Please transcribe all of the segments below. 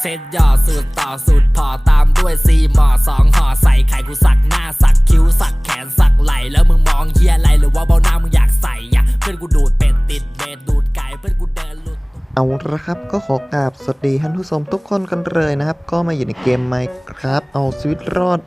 เซตย่อสูตรต่อสูตรพอตามด้วยซีหมอสองห่อใส่ไข่กูสักหน้าสักคิ้วสักแขนสักไหลแล้วมึงมองเฮียอะไรหรือว่าเบ้าหน้ามึงอยากใส่อะเพื่อนกูดูดเป็ดติดเบสดูดไก่เพื่อนกูเดินหลุด เอาละครับก็ขอกราบสวัสดีท่านผู้ชมทุกคนกันเลยนะครับ ก็มาอยู่ในเกม Minecraft เอาชีวิตรอด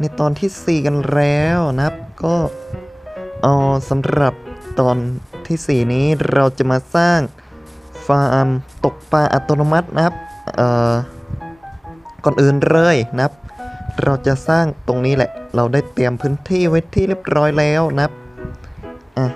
ในตอนที่ 4 กันแล้วนะครับก็เอาสำหรับตอนทีสี่ 4 นี้เราจะมาสร้างฟาร์มตกปลาอัตโนมัตินะครับ ก่อนอื่นเลยนะครับ เราจะสร้างตรงนี้แหละ เราได้เตรียมพื้นที่ไว้ที่เรียบร้อยแล้วนะครับอะ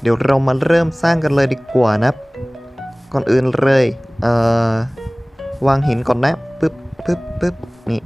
เดี๋ยวเรามาเริ่มสร้างกันเลยดีกว่านะครับ ก่อนอื่นเลยเอ่อวางหินก่อนนะปึ๊บปึ๊บปึ๊บนี่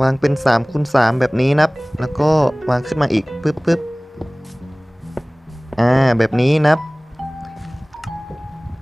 วางเป็น3คูณ3แบบนี้นับ แล้วก็วางขึ้นมาอีกปึ๊บปึ๊บอ่าแบบนี้นับ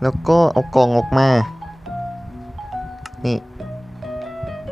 แล้วก็เอากล่องออกมา นี่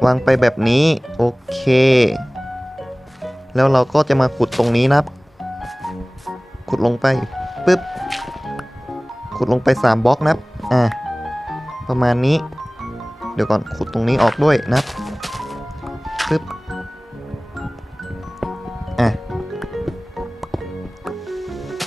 วางไปแบบนี้ โอเค แล้วเราก็จะมาขุดตรงนี้นับ ขุดลงไปปึ๊บ ขุดลงไป 3บล็อกนะครับ อ่า ประมาณนี้ เดี๋ยวก่อนขุดตรงนี้ออกด้วยนะครับปึ๊บ อะ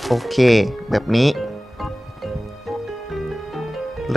โอเค แบบนี้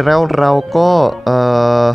แล้วเราก็เอ่อ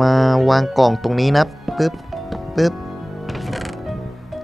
มาวางกล่องตรงนี้นับปึ๊บปึ๊บ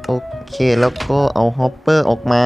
โอเคแล้วก็เอาฮอปเปอร์ออกมา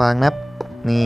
วางนับนี่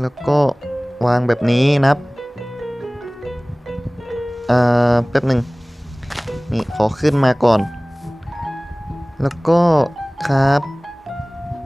แล้วก็วางแบบนี้นับอ่าแป๊บหนึ่งนี่ขอขึ้นมาก่อน แล้วก็ครับ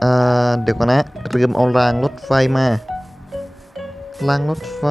อ่าเดี๋ยวก่อนนะลืมเอารางรถไฟมารางรถไฟ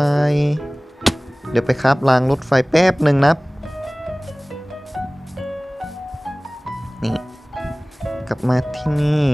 เดี๋ยวไปครับรางรถไฟแป๊บหนึ่งนะนี่กลับมาที่นี่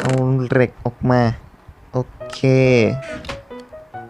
เอาเหล็กออกมา โอเค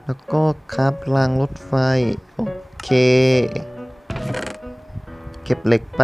แล้วก็ครับรางรถไฟ โอเค เก็บเหล็กไป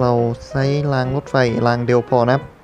เราใช้รางรถไฟรางเดียวพอนะครับอะ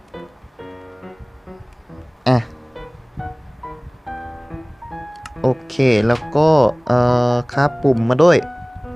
เค แล้วก็ เอ่อคาบปุ่มมาด้วย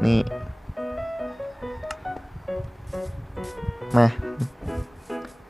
นี่ มา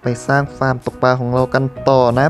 ไปสร้างฟาร์มตกปลาของเรากันต่อนะ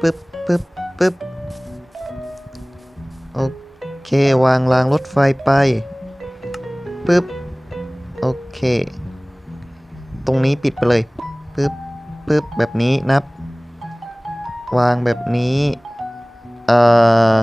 ปึ๊บปึ๊บปึ๊บโอเค วางรางรถไฟไปปึ๊บโอเค ตรงนี้ปิดไปเลยปึ๊บปึ๊บแบบนี้นับ วางแบบนี้ เอ่อ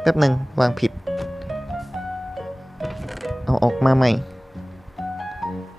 แป๊บหนึ่งวางผิด เอาออกมาใหม่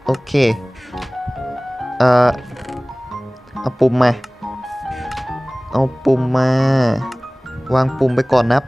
โอเค เอ่อ เอาปุ่มมา เอาปุ่มมา วางปุ่มไปก่อนนับ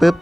ปึ๊บ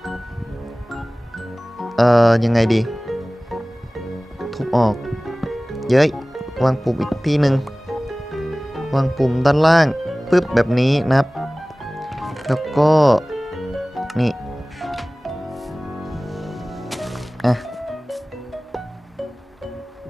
เอ่อ ยังไงดี ทุบออก เย้ยวางปุ่มอีกที่หนึ่ง วางปุ่มด้านล่างปึ๊บแบบนี้นะครับ แล้วก็นี่อะ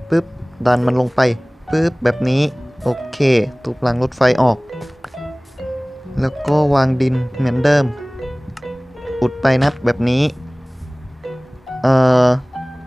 ปึ๊บดันมันลงไปปึ๊บแบบนี้โอเคทุบรางรถไฟออก แล้วก็วางดินเหมือนเดิม อุดไปนะแบบนี้ เอ่อ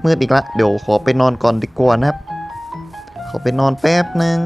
มืดอีกละ เดี๋ยวขอไปนอนก่อนดีกว่านะครับ ขอไปนอนแป๊บหนึ่ง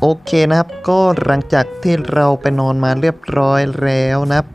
โอเคนะครับ ก็หลังจากที่เราไปนอนมาเรียบร้อยแล้วนะครับ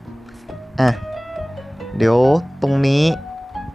อะเดี๋ยวตรงนี้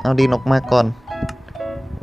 เอาดินออกมาก่อน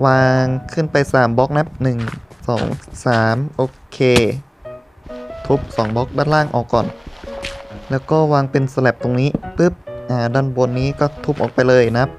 วางขึ้นไป 3บล็อกนับ1 2 3 โอเค ทุบ 2บล็อกด้านล่างออกก่อน แล้วก็วางเป็นสแลบตรงนี้ปึ๊บอ่าด้านบนนี้ก็ทุบออกไปเลยนะครับ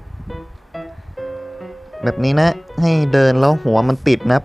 แบบนี้นะให้เดินแล้วหัวมันติดนะครับ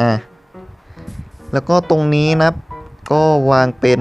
อ่า แล้วก็ตรงนี้นะก็วางเป็น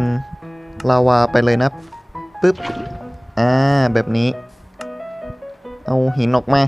ลาวาไปเลยนะปึ๊บอ่าแบบนี้ เอาหินออกมา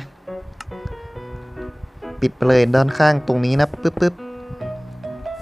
ปิดไปเลยด้านข้างตรงนี้นะปึ๊บปึ๊บ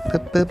ปึ๊บปึ๊บ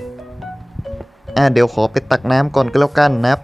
อ่าเดี๋ยวขอไปตักน้ำก่อนก็แล้วกันนะ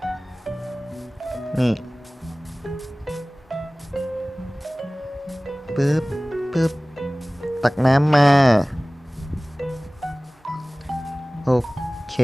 นี่ปึ๊บปึ๊บตักน้ำมา โอเค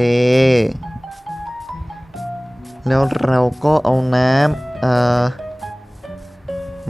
แล้วเราก็เอาน้ำเอ่อ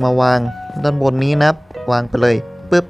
มาวางด้านบนนี้นะวางไปเลยปึ๊บ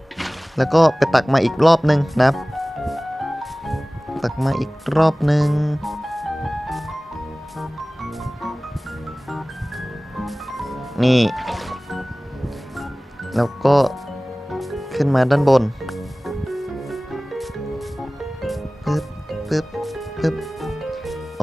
แล้วก็ไปตักมาอีกรอบหนึ่งนับตักมาอีกรอบหนึ่งนี่ แล้วก็ขึ้นมาด้านบน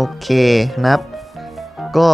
โอเคนับ ก็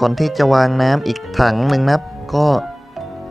ก่อนที่จะวางน้ำอีกถังหนึ่งนับ ก็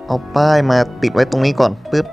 เอาป้ายมาติดไว้ตรงนี้ก่อนปึ๊บ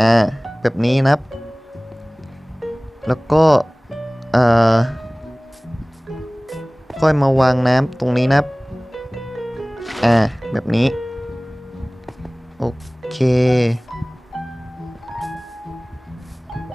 อ่าแบบนี้นับ แล้วก็เอ่อค่อยมาวางน้ำตรงนี้นับอ่าแบบนี้ โอเค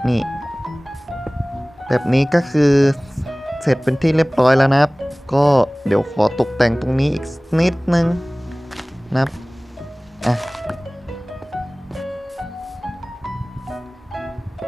นี่ แบบนี้ก็คือ เสร็จเป็นที่เรียบร้อยแล้วนะครับ ก็เดี๋ยวขอตกแต่งตรงนี้อีกนิดนึงนะครับอะ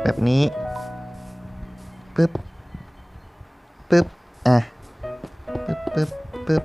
แบบนี้ปึ๊บปึ๊บอะปึ๊บปึ๊บปึ๊บ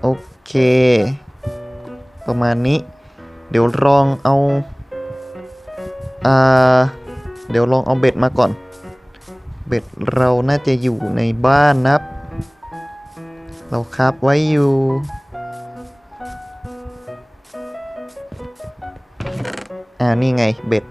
โอเค ประมาณนี้ เดี๋ยวลองเอาอ่าเดี๋ยวลองเอาเบ็ดมาก่อน เบ็ดเราน่าจะอยู่ในบ้านนะครับ เราคาบไว้อยู่ อ่านี่ไงเบ็ด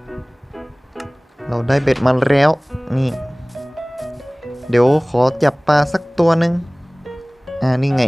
เราได้เบ็ดมาแล้วนี่ เดี๋ยวขอจับปลาสักตัวหนึ่งอ่านี่ไง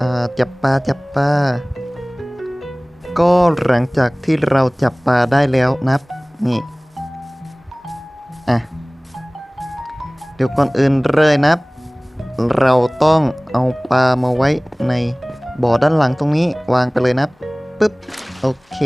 อ่าจับปลาจับปลา ก็หลังจากที่เราจับปลาได้แล้วนับนี่ อะเดี๋ยวก่อนอื่นเลยนับเราต้องเอาปลามาไว้ในบ่อด้านหลังตรงนี้วางไปเลยนับปึ๊บโอเค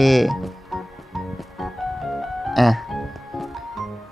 อะ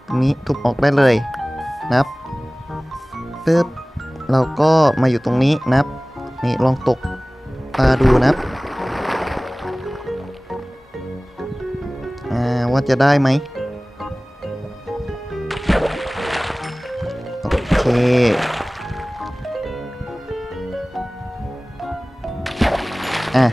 ตรงนี้ทุบออกได้เลยนับปึ๊บเราก็มาอยู่ตรงนี้นับนี่ลองตกปลาดูนับอ่าว่าจะได้ไหม อะ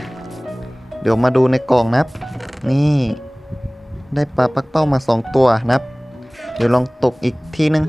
เดี๋ยวมาดูในกล่องนับ นี่ ได้ปลาปักเป้ามาสองตัวนับ เดี๋ยวลองตกอีกทีนึง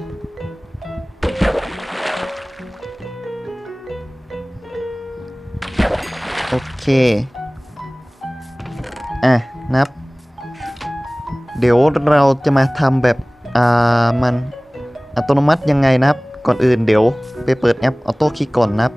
โอเค อะนับ เดี๋ยวเราจะมาทำแบบ อ่า มันอัตโนมัติยังไงนะครับ ก่อนอื่นเดี๋ยวไปเปิดแอปออโต้คีก่อนนะครับ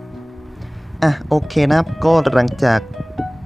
อะโอเคนะครับ ก็หลังจาก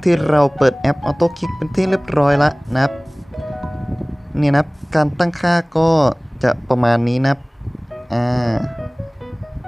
ที่เราเปิดแอปออโต้คลิกเป็นที่เรียบร้อยแล้วนะครับนี่ยนะครับการตั้งค่าก็จะประมาณนี้นะครับอ่า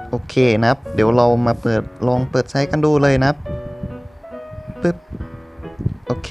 โอเคนะครับ เดี๋ยวเรามาเปิดลองเปิดใช้กันดูเลยนะครับปึ๊บโอเค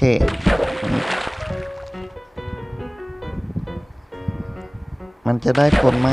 มันจะได้ผลไหม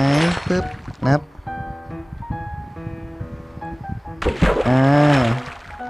ปึ๊บนะครับ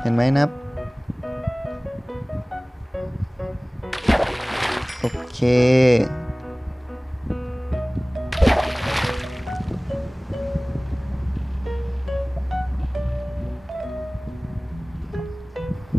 เห็นไหมนะครับ โอเค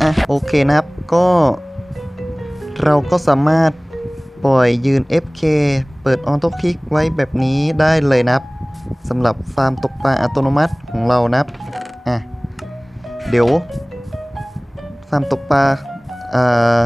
อะ โอเคนะครับ ก็เราก็สามารถปล่อยยืน FK เปิดออโต้คลิกไว้แบบนี้ได้เลยนะครับสำหรับฟาร์มตกปลาอัตโนมัติของเรานะครับอะ เดี๋ยวามตกปลาเอ่อ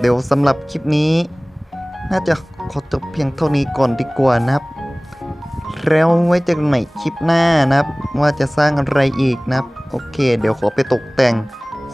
เดี๋ยวสำหรับคลิปนี้ น่าจะขอจบเพียงเท่านี้ก่อนดีกว่านะครับ แล้วไว้เจอกันใหม่คลิปหน้านะครับ ว่าจะสร้างอะไรอีกนะครับ โอเค เดี๋ยวขอไปตกแต่ง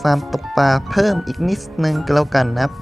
ฟาร์มตกปลาเพิ่มอีกนิดนึงก็แล้วกันนะครับ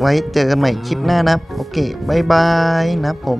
ไว้เจอกันใหม่คลิปหน้านะครับ โอเคบายบายนะครับผม